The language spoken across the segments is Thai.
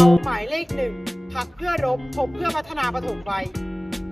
เราหมายเลขหนึ่งพักเพื่อรบพบเพื่อพัฒนาปฐมวัย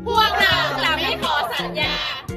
พวกเราจะไม่ขอสัญญา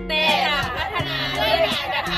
แต่จะพัฒนาด้วยการกระท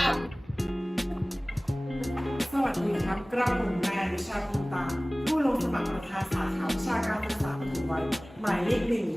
สวัสดีครับ กระผมนายวิชาภูตา ผู้ลงสมัครประธานสาขาวิชาการศึกษาปฐมวัย หมายเลขหนึ่ง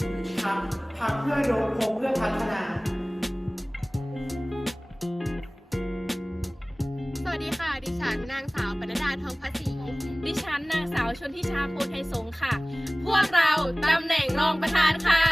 ครับพักเพื่อรบพบเพื่อพัฒนาสวัสดีค่ะ ดิฉันนางสาวาวชนทิชาโพไทยสงค่ะ พวกเราตำแหน่งรองประธานค่ะ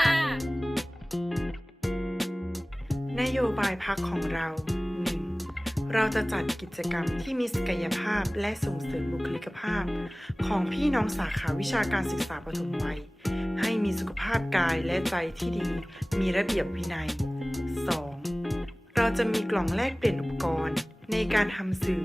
นโยบายพักของเรา 1. เราจะจัดกิจกรรมที่มีศักยภาพและส่งเสริมบุคลิกภาพ ของพี่น้องสาขาวิชาการศึกษาปฐมวัย ให้มีสุขภาพกายและใจที่ดี มีระเบียบวินัย 2. เราจะมีกล่องแลกเปลี่ยนอุปกรณ์ ในการทำสื่อ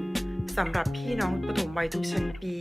สำหรับพี่น้องปฐมวัยทุกชั้นปี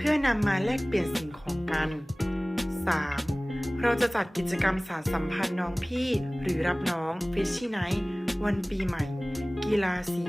เพื่อนำมาแลกเปลี่ยนสิ่งของกัน 3. เราจะจัดกิจกรรมสารสัมพันธ์น้องพี่หรือรับน้องฟิชชี่ไนท์วันปีใหม่ กีฬาสี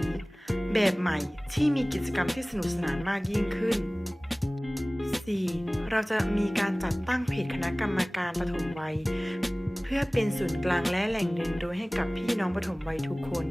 แบบใหม่ที่มีกิจกรรมที่สนุกสนานมากยิ่งขึ้น 4. เราจะมีการจัดตั้งเพจคณะกรรมการปฐมวัย เพื่อเป็นศูนย์กลางและแหล่งเรียนรู้ให้กับพี่น้องปฐมวัยทุกคน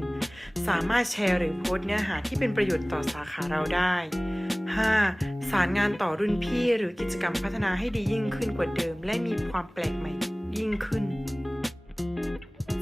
สามารถแชร์หรือโพสต์เนื้อหาที่เป็นประโยชน์ต่อสาขาเราได้ สารงานต่อรุ่นพี่หรือกิจกรรมพัฒนาให้ดียิ่งขึ้นกว่าเดิม และมีความแปลกใหม่ยิ่งขึ้น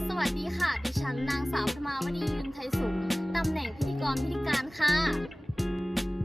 สวัสดีค่ะ ดิฉันนางสาวธมาวดียืนไทยสุขตำแหน่งพิธีกรพิธีการค่ะ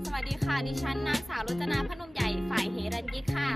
สวัสดีค่ะ ดิฉันนางสาวรจนาพนมใหญ่ฝ่ายเหรัญยิกค่ะ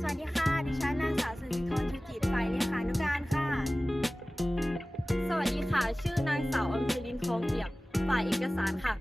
สวัสดีค่ะ ดิฉันนางสาวสุริธรชูจิตฝ่ายเลขานุการค่ะ สวัสดีค่ะ ชื่อนางสาวอมพลินทองเอียบฝ่ายเอกสารค่ะ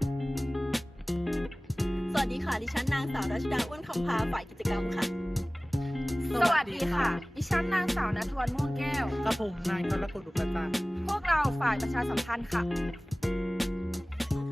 วัสดีค่ะ ดิฉันนางสาวรัชดาอ้วนคำพาฝ่ายกิจกรรมค่ะ สวัสดีค่ะ ดิฉันนางสาวนัทวันม่วงแก้ว กระผมนายกรกฎอุปตาพวกเราฝ่ายประชาสัมพันธ์ค่ะ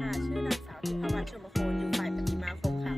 ค่ะ ชื่อนางสาวทิพวรรณชมโคนอยู่ฝ่ายปฏิมาคมค่ะ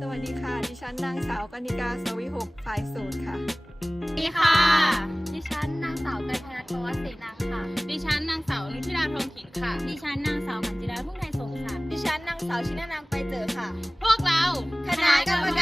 สวัสดีค่ะ ดิฉันนางสาวกนิกาสวิหกฝ่ายสูตรค่ะสวัสดีค่ะ ชิดาทองขินค่ะ ดิฉันนางสาวหันจิรา ทุ่งไทยสงฆ์ค่ะ ดิฉันนางสาวชินานางไปเจอค่ะ พวกเรา คณะกรรมการค่ะ